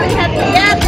Lihat-lihat.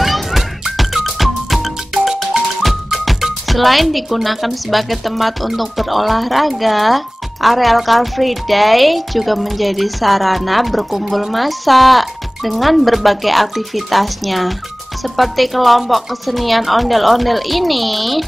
Selain digunakan sebagai tempat untuk berolahraga, areal Car Free Day juga menjadi sarana berkumpul massa dengan berbagai aktivitasnya. Seperti kelompok kesenian ondel-ondel ini,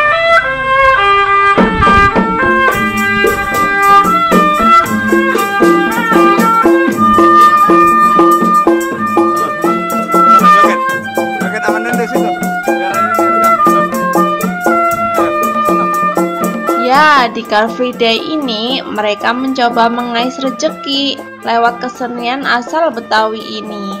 Ya, di Car Free Day ini mereka mencoba mengais rejeki lewat kesenian asal Betawi ini.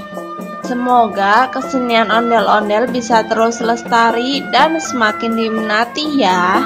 Semoga kesenian ondel-ondel bisa terus lestari dan semakin diminati ya.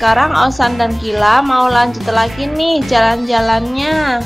Sekarang Osan dan Kila mau lanjut lagi nih jalan-jalannya.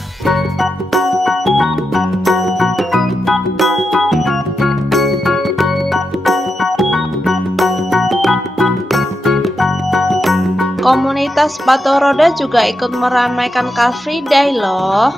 Komunitas sepatu roda juga ikut meramaikan Car Free Day loh.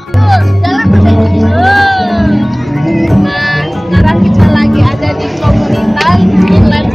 Nah, sekarang kita lagi ada di komunitas Landscape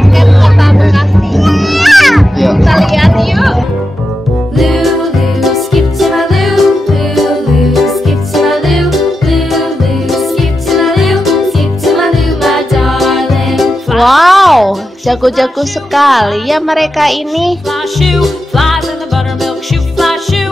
Wow, jago-jago sekali ya mereka ini.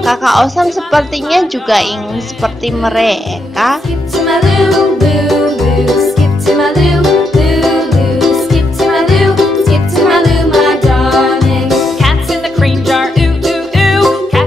Kakak Osan sepertinya juga ingin seperti mereka.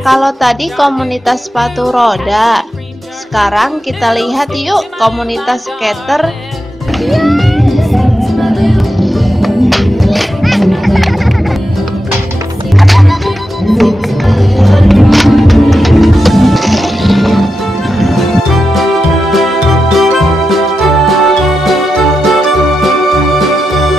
Kalau tadi komunitas sepatu roda, sekarang kita lihat yuk komunitas skater. Cows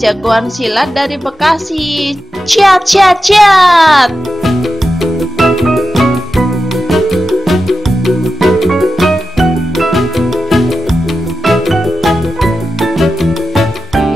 jagoan silat dari Bekasi. Ciat ciat ciat.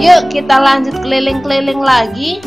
Yuk kita lanjut keliling-keliling lagi.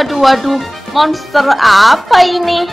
Waduh, waduh, monster apa ini?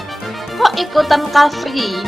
Kok ikutan Car Free?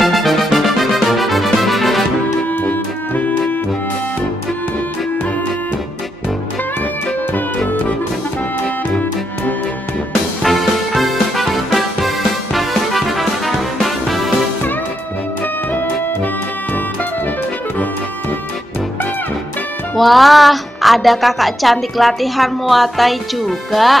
Wah, ada kakak cantik latihan muatai juga.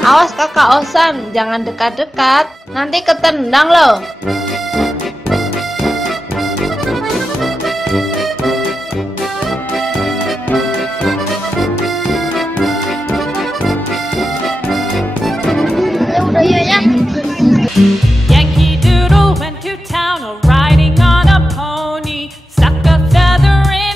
Awas kakak Osan, jangan dekat-dekat, nanti ketendang loh.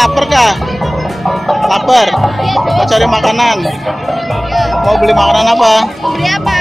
Lapar kah? Lapar? Mau cari makanan? Mau beli makanan apa? Beli apa?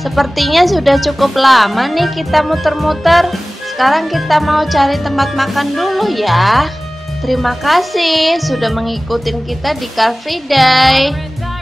Sepertinya sudah cukup lama nih kita muter-muter. Sekarang kita mau cari tempat makan dulu ya. Terima kasih sudah mengikuti kita di Car Free Day.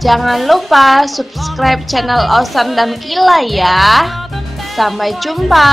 Jangan lupa subscribe channel Osan dan Kila ya. Sampai jumpa.